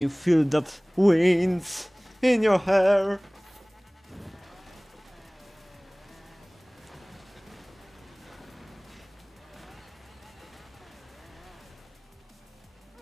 You feel that wind in your hair.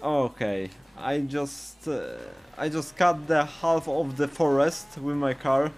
Okay, I just uh, I just cut the half of the forest with my car